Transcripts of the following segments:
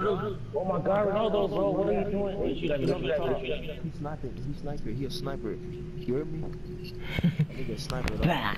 Oh my God, Ronaldo, bro, what are you doing? Hey, shoot at me, shoot at me, shoot at me. He's sniping. He's sniper. He a sniper. You heard me? Nigga a sniper. dog.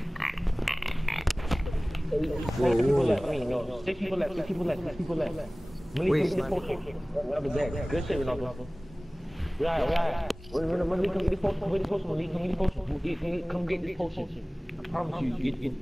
Six people left, I mean, no, six people left, six people left, six people left. Malik, Wait. come get this potion. Good shit, Ronaldo. Right, right. Wait, wait, Malik, come get this potion, come get this potion, come get this potion. Get- get- Come get this potion. I promise you, get, get.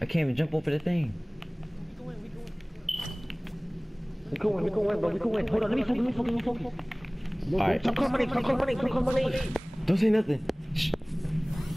I can't even jump over the thing. We can win, we can win, bro, we can win. Hold on, let me focus, let me focus, let me focus. Alright. Don't call my name, don't call my name, don't call my name. Don't say nothing. Shh.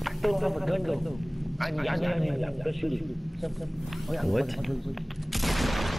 I still don't have a gun though. I need, I need, I need, I'm gonna shoot it. What?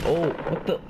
Oh, what the?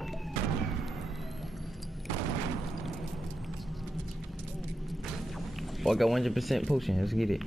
Oh, I got 100% potion. Let's get it.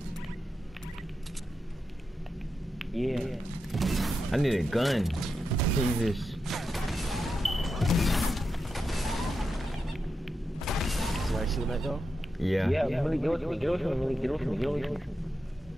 Yeah. I need a gun. Jesus. Is that shooting at y'all? Yeah. Yeah, Millie, get away from me, get away from me, Millie, get away from me, get away from me.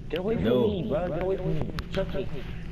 Get away from No. me, bro, get away from me. Trust me.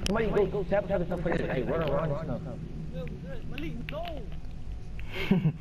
Somebody go, go sabotage this place and hey, run around and stuff.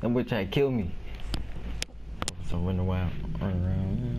That boy trying to kill me. So run around. Around.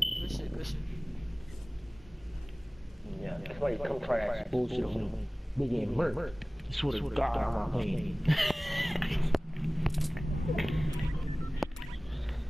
Good shit. Good shit. Yeah, that's why you come try that bullshit on me. They getting murked. I swear to God, I'm not playing.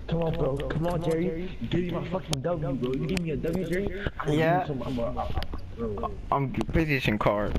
Come on, bro. Come on, Jerry. Give me my fucking W, bro. You give me a W, Jerry. Yeah. some. I'm gonna. Bro, I'm PlayStation card.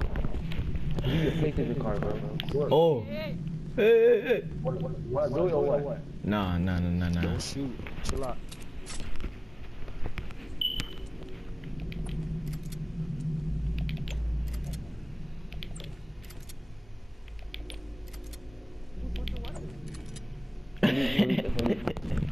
give me a PlayStation card, bro. Oh. Hey, hey, hey. What, what, what, do it or what? Nah, nah, nah, nah, nah. Don't shoot. Chill out.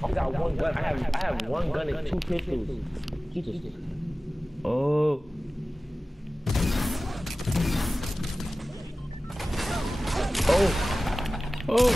I got one gun. I have I have one gun and two pistols. Jesus. Oh. Oh. Oh.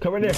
Come right there.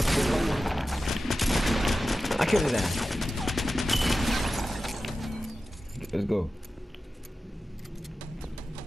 I killed his ass. Let's go.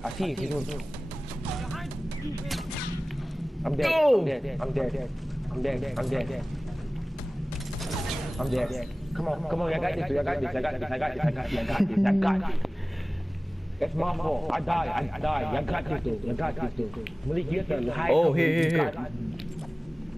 I see you. He's. I'm dead. No! I'm dead. I'm dead. I'm dead. I'm dead. I'm dead. I'm dead. I'm dead. Come on, come on. I got this. I got this. I got this. I got this. I got this. I got this. I got this. That's my fault. I died. I died. I got this though. I got this though. Malik, you have to hide. Oh, here, here, here.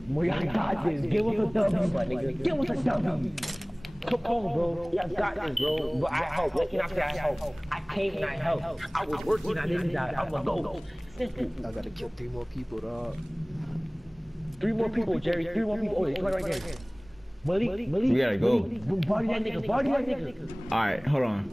Boy, I got this. Give us a W, my nigga. Give us a W. Come on, bro. Yeah, I got this, bro. But I help. Let me not say I help. I came and I helped. I was working. I didn't die. I'm a go. I gotta kill three more people, dog. Three more people, Jerry. Three more people. Oh, it's right there. Malik, Malik. We gotta go. Body that nigga. Body that nigga. Alright, hold on.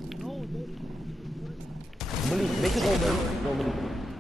Malik, make it go, Malik. No, Malik.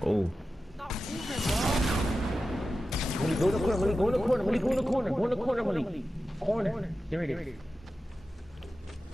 Oh. Malik, go in the corner. Malik, go in the corner. Malik, go in the corner. Go in the corner, Malik. Corner. There it is.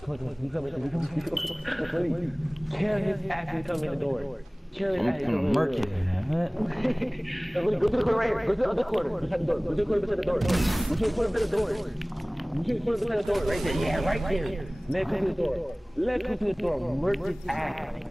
Come on, come on. You come in. You come in. Come in. Malik, Carry his ass and come in the door. Carry I'm gonna and murk come it. in the go to the corner right here. Go to the other corner. Beside the door. Go to the corner beside the door. Go to the corner beside the door. Go to the corner beside the door. Right there. Yeah, right there. Let's go to the door. Let's go to the door. Murk his ass.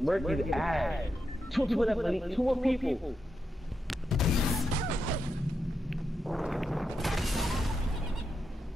Murk his ass. Two people left, Malik. Two more people.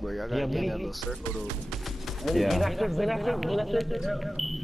Bro, y'all gotta Yeah, get in that little circle though. When Yeah. When I search, when I search, when I search.